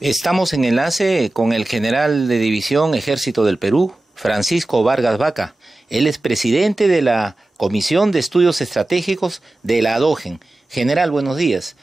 Estamos en enlace con el general de división Ejército del Perú, Francisco Vargas Vaca. Él es presidente de la Comisión de Estudios Estratégicos de la ADOGEN. General, buenos días.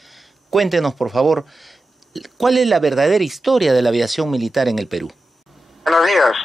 Cuéntenos, por favor, ¿cuál es la verdadera historia de la aviación militar en el Perú? Buenos días.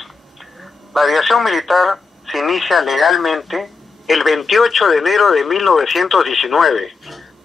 La aviación militar se inicia legalmente el 28 de enero de 1919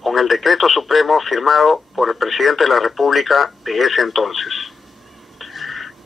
con el decreto supremo firmado por el presidente de la República de ese entonces.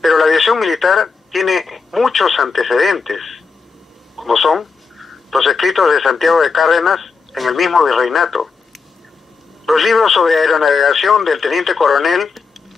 Pero la aviación militar tiene muchos antecedentes, como son los escritos de Santiago de Cárdenas en el mismo virreinato, los libros sobre aeronavegación del teniente coronel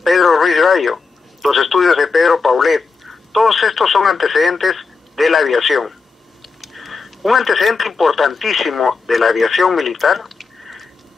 Pedro Ruiz Gallo, los estudios de Pedro Paulet, todos estos son antecedentes de la aviación. Un antecedente importantísimo de la aviación militar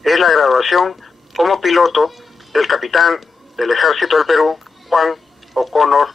es la graduación como piloto del capitán del Ejército del Perú, Juan O'Connor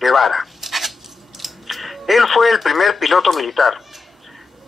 Guevara. Él fue el primer piloto militar,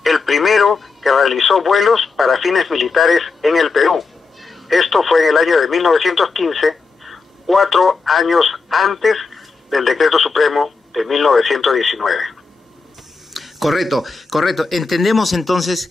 el primero que realizó vuelos para fines militares en el Perú. Esto fue en el año de 1915, cuatro años antes del decreto supremo de 1919. Correcto, correcto. Entendemos entonces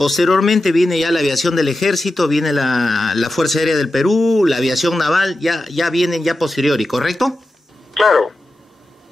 Posteriormente viene ya la aviación del ejército, viene la, Fuerza Aérea del Perú, la aviación naval, ya, ya vienen ya posteriori, ¿correcto? Claro.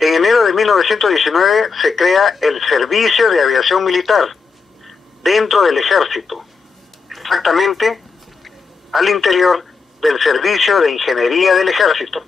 En enero de 1919 se crea el Servicio de Aviación Militar dentro del ejército, exactamente al interior del Servicio de Ingeniería del Ejército.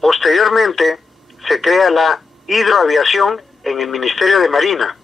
Posteriormente se crea la hidroaviación en el Ministerio de Marina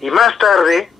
y más tarde,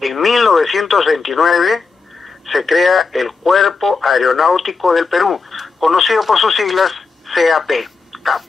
en 1929, se crea el Cuerpo Aeronáutico del Perú, conocido por sus siglas CAP.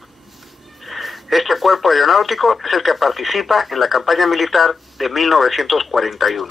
Este cuerpo aeronáutico es el que participa en la campaña militar de 1941.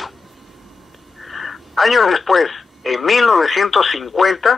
Años después, en 1950,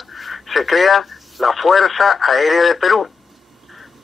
se crea la Fuerza Aérea de Perú,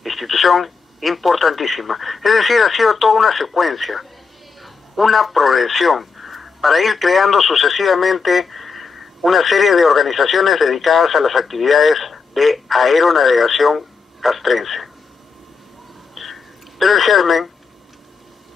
institución importantísima. Es decir, ha sido toda una secuencia una progresión para ir creando sucesivamente una serie de organizaciones dedicadas a las actividades de aeronavegación castrense. Pero el germen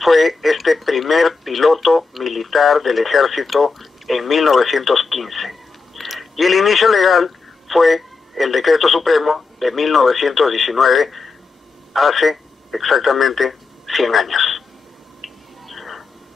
fue este primer piloto militar del ejército en 1915. Y el inicio legal fue el decreto supremo de 1919, hace exactamente 100 años.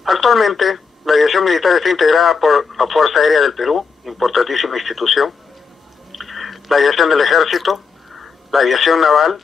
Actualmente, la aviación militar está integrada por la Fuerza Aérea del Perú, importantísima institución, la aviación del Ejército, la aviación naval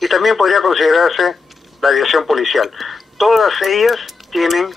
y también podría considerarse la aviación policial. Todas ellas tienen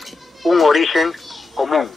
un origen común.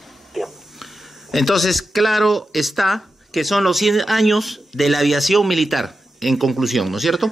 Entonces, claro está que son los 100 años de la aviación militar, en conclusión, ¿no es cierto?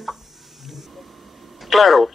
Claro,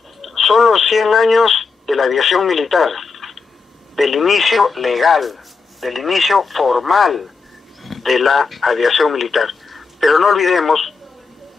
son los 100 años de la aviación militar del inicio legal, del inicio formal de la aviación militar. Pero no olvidemos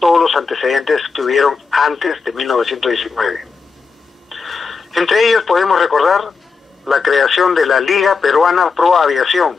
todos los antecedentes que hubieron antes de 1919. Entre ellos podemos recordar la creación de la Liga Peruana Pro Aviación.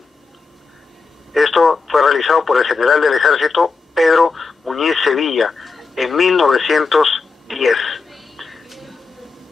Esto fue realizado por el general del ejército Pedro Muñiz Sevilla en 1910.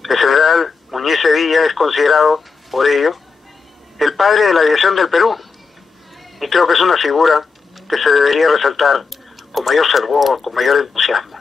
El general Muñiz Sevilla es considerado por ello, el padre de la aviación del Perú. Y creo que es una figura que se debería resaltar con mayor fervor, con mayor entusiasmo.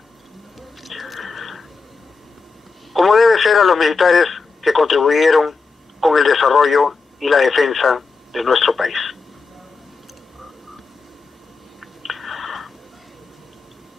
Como debe ser a los militares que contribuyeron con el desarrollo y la defensa de nuestro país.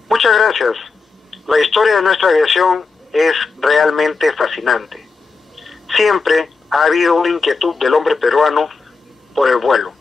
Muchas gracias. La historia de nuestra aviación es realmente fascinante. Siempre ha habido una inquietud del hombre peruano por el vuelo.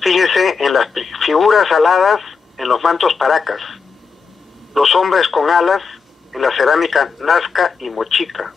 Fíjese en las figuras aladas en los mantos paracas, los hombres con alas en la cerámica Nazca y Mochica,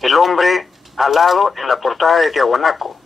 el hombre alado en la portada de Tiahuanaco,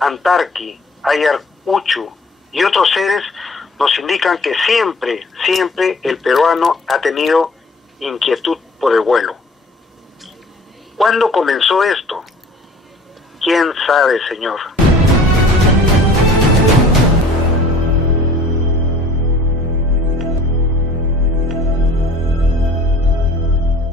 Antarqui, Ayarcuchu y otros seres nos indican que siempre, siempre el peruano ha tenido inquietud por el vuelo. ¿Cuándo comenzó esto? ¿Quién sabe, Señor?